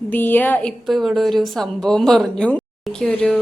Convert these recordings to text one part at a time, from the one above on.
ദിയ ഇപ്പൊ ഇവിടെ ഒരു സംഭവം പറഞ്ഞു. എനിക്കൊരു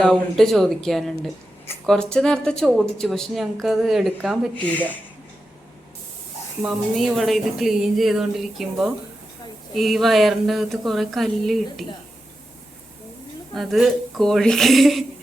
ഡൗട്ട് ചോദിക്കാനുണ്ട്. കുറച്ച് നേരത്തെ ചോദിച്ചു പക്ഷെ അത് എടുക്കാൻ പറ്റിയില്ല. മമ്മി ഇവിടെ ഇത് ക്ലീൻ ചെയ്തുകൊണ്ടിരിക്കുമ്പോൾ ഈ വയറിന്റെ അകത്ത് കുറെ കല്ല് കിട്ടി. അത് കോഴിക്ക്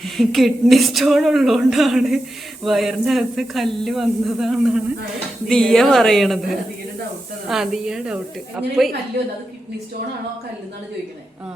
കിഡ്നി സ്റ്റോൺ ഉള്ളതുകൊണ്ടാണ് വയറിന്റെ അകത്ത് കല്ല് വന്നതാണെന്നാണ് ദിയ പറയണത്. ദിയ ഡൗട്ട് അപ്പൊ കിഡ്നി സ്റ്റോൺ ആണോ കല്ലെന്നാണ് ചോദിക്കണേ? ആ.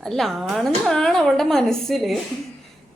അല്ല ആണെന്നാണ് അവളുടെ മനസ്സിൽ.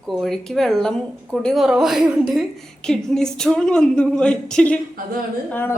കോഴിക്ക് വെള്ളം കുടി കുറവായോണ്ട് കിഡ്നി സ്റ്റോൺ വന്നു വയറ്റിൽ. അതാണ് ആണോ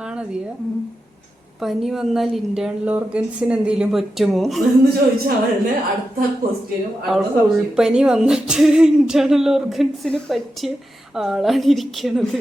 ആണതിയ പനി വന്നാൽ ഇന്റേണൽ ഓർഗൻസിന് എന്തെങ്കിലും പറ്റുമോ? എന്ന് ചോദിച്ചാണ് അടുത്ത ക്വസ്റ്റ്യനും അവൾക്ക് ഉൾപ്പനി വന്നിട്ട് ഇന്റേണൽ ഓർഗൻസിന് പറ്റിയ ആളാണ് ഇരിക്കണത്.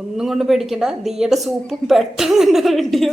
ഒന്നും കൊണ്ട് പേടിക്കണ്ട. ദീയുടെ സൂപ്പ് പെട്ടെന്ന് തന്നെ റെഡിയോ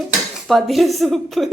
പതിര് സൂപ്പ്.